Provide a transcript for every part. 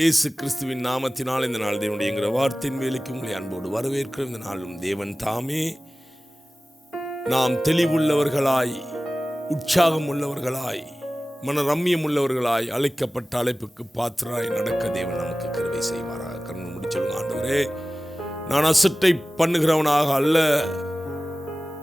இயேசு கிறிஸ்துவின் நாமத்தினால் இந்த நாள் தேவனுடைய என்கிற வார்த்தையின் வேலைக்கு உங்களை அன்போடு வரவேற்கிற இந்த நாளும் தேவன் தாமே. நாம் தெளிவுள்ளவர்களாய் உற்சாகம் உள்ளவர்களாய் மன ரம்மியம் உள்ளவர்களாய் அழைக்கப்பட்ட அழைப்புக்கு பாத்திராய் நடக்க தேவன் நமக்கு கருவை செய்வாராக. கண்ணு முடிச்சொல்லுங்க ஆண்டவரே நான் அசட்டை பண்ணுகிறவனாக அல்ல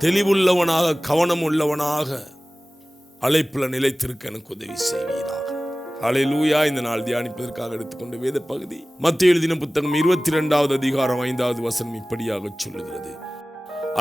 தெளிவுள்ளவனாக கவனம் உள்ளவனாக அழைப்பில் நிலைத்திருக்க எனக்கு உதவி செய்வீராக. ஹalleluya இந்த நாள் தியானிப்பதற்காக எடுத்துக்கொண்ட வேத பகுதி மத்திய எழுதின புத்தகம் இருபத்தி ரெண்டாவது அதிகாரம் ஐந்தாவது வசனம் இப்படியாக சொல்லுகிறது.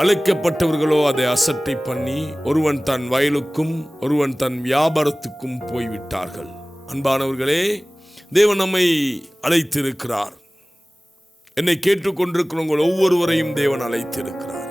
அழைக்கப்பட்டவர்களோ அதை அசட்டை பண்ணி ஒருவன் தன் வயலுக்கும் ஒருவன் தன் வியாபாரத்துக்கும் போய்விட்டார்கள். அன்பானவர்களே தேவன் நம்மை அழைத்திருக்கிறார். என்னை கேட்டுக்கொண்டிருக்கிறவங்கள் ஒவ்வொருவரையும் தேவன் அழைத்திருக்கிறார்.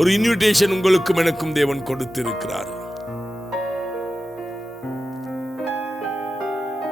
ஒரு இன்விடேஷன் உங்களுக்கும் எனக்கும் தேவன் கொடுத்திருக்கிறார்.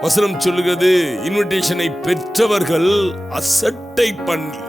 வசனம் சொல்லுகிறது இன்விடேஷனை பெற்றவர்கள் அசட்டை பண்ணி.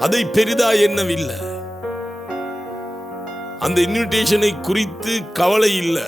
அதை பெரிதா என்னவில்லை அந்த இன்விடேஷனை குறித்து கவலை இல்லை.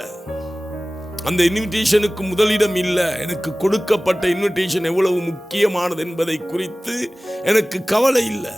அந்த இன்விடேஷனுக்கு முதலிடம் இல்லை. எனக்கு கொடுக்கப்பட்ட இன்விடேஷன் எவ்வளவு முக்கியமானது என்பதை குறித்து எனக்கு கவலை இல்லை.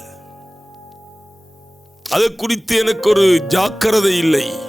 அதை குறித்து எனக்கு ஒரு ஜாக்கிரதை இல்லை.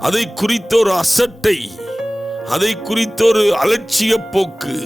அதை குறித்த ஒரு அசட்டை அதை குறித்த ஒரு அலட்சிய போக்கு.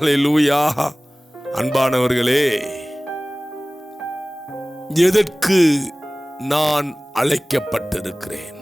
லூயா அன்பானவர்களே எதற்கு நான் அழைக்கப்பட்டிருக்கிறேன்?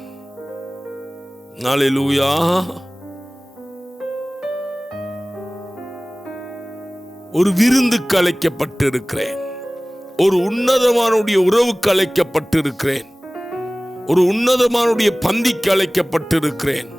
லூயா ஒரு விருந்துக்கு அழைக்கப்பட்டிருக்கிறேன். ஒரு உன்னதமானுடைய உறவுக்கு அழைக்கப்பட்டிருக்கிறேன். ஒரு உன்னதமானுடைய பந்திக்கு அழைக்கப்பட்டிருக்கிறேன்.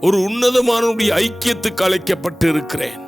ஒரு உன்னதமானுடைய ஐக்கியத்துக்கு அழைக்கப்பட்டிருக்கிறேன்.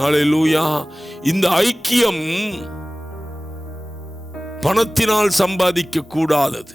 லூயா இந்த ஐக்கியம் பணத்தினால் சம்பாதிக்க கூடாதது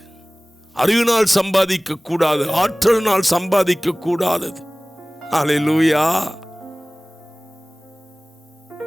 அறிவினால் சம்பாதிக்க கூடாது ஆற்றலினால் சம்பாதிக்க கூடாதது ஹalleluya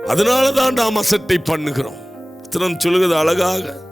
அதனால தான் நாம் அசட்டை பண்ணுகிறோம். திறன் சொல்லுகிறது அழகாக.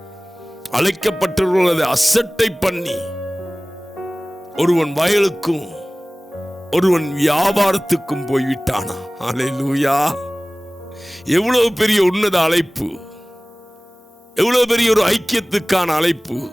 அழைக்கப்பட்டவர்கள் அசட்டை பண்ணி ஒருவன் வயலுக்கும் ஒருவன் வியாபாரத்துக்கும் போய்விட்டானா? அலையூயா எவ்வளவு பெரிய உன்னத அழைப்பு. எவ்வளவு பெரிய ஒரு ஐக்கியத்துக்கான அழைப்பு.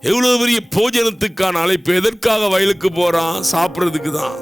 எவ்வளவு பெரிய போஜனத்துக்கான அழைப்பு. எதற்காக வயலுக்கு போறான்? சாப்பிட்றதுக்கு தான்.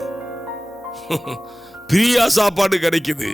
பிரியா சாப்பாடு கிடைக்குது.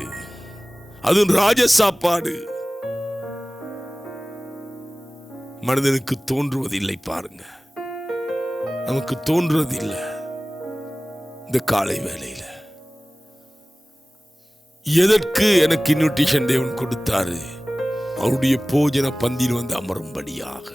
அதுவும் ராஜ சாப்பாடு. மனிதனுக்கு தோன்றுவதில்லை பாருங்க. நமக்கு தோன்றுவதில்லை இந்த காலை வேலையில் எதற்கு எனக்கு இன்விடேஷன் தேவன் கொடுத்தாரு? அவருடைய போஜன பந்தியில் வந்து அமரும்படியாக.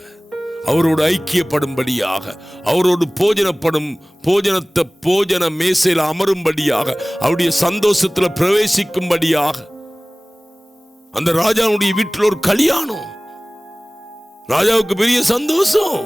அவரோடு ஐக்கியப்படும்படியாக. அவரோடு போஜனப்படும் போஜனத்தை போஜன மேசையில் அமரும்படியாக. அவருடைய சந்தோஷத்தில் பிரவேசிக்கும்படியாக. அந்த ராஜாவுடைய வீட்டில் ஒரு கல்யாணம். ராஜாவுக்கு பெரிய சந்தோஷம்.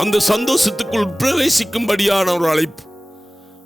அந்த சந்தோஷத்துக்குள் பிரவேசிக்கும்படியான ஒரு அழைப்பு.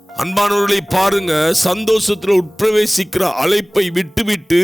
அன்பானவர்களை பாருங்க சந்தோஷத்தில் உட்பிரவேசிக்கிற அழைப்பை விட்டுவிட்டு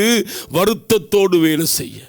வருத்தத்தோடு வேலை செய்ய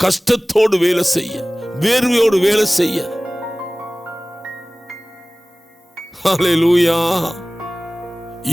கஷ்டத்தோடு வேலை செய்ய வேர்வையோடு வேலை செய்ய. லூயா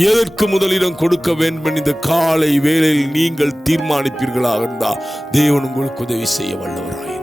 எதற்கு முதலிடம் கொடுக்க வேண்டும்? இந்த காலை வேலையில் நீங்கள் தீர்மானிப்பீர்களாக இருந்தால் தேவன் உங்களுக்கு உதவி செய்ய வல்லவராயிருப்பார்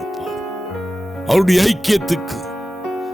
அவருடைய ஐக்கியத்துக்கு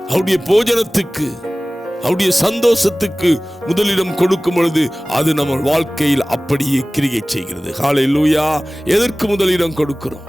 அவருடைய போஜனத்துக்கு அவருடைய சந்தோஷத்துக்கு முதலிடம் கொடுக்கும் பொழுது அது நம்ம வாழ்க்கையில் அப்படியே கிரிகை செய்கிறது. காலை லூயா எதற்கு முதலிடம் கொடுக்கிறோம்?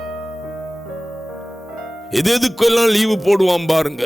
எது எதுக்கெல்லாம் லீவு போடுவான் பாருங்க.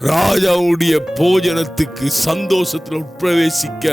ராஜாவுடைய போஜனத்துக்கு சந்தோஷத்தில் உட்பிரவேசிக்க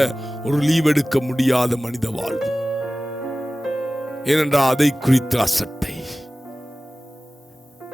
ஒரு லீவ் எடுக்க முடியாத மனித வாழ்வு. ஏனென்றால் அதை குறித்து அசட்டை.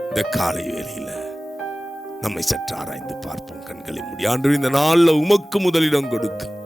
இந்த காலை வேலையில் நம்மை சற்று ஆராய்ந்து பார்ப்போம் கண்களை முடியாண்டு ஆண்டு இந்த நாளில் உமக்கு முதலிடம் கொடுக்க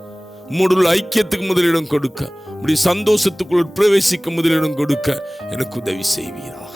உம்முடைய ஐக்கியத்துக்கு முதலிடம் கொடுக்க உடைய சந்தோஷத்துக்குள் பிரவேசிக்க முதலிடம் கொடுக்க எனக்கு உதவி செய்வீராக.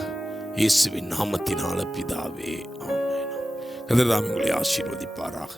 இயேசுவின் நாமத்தினால பிதாவே ஆமென். கதிர்தாம் உங்களை ஆசீர்வதிப்பாராக.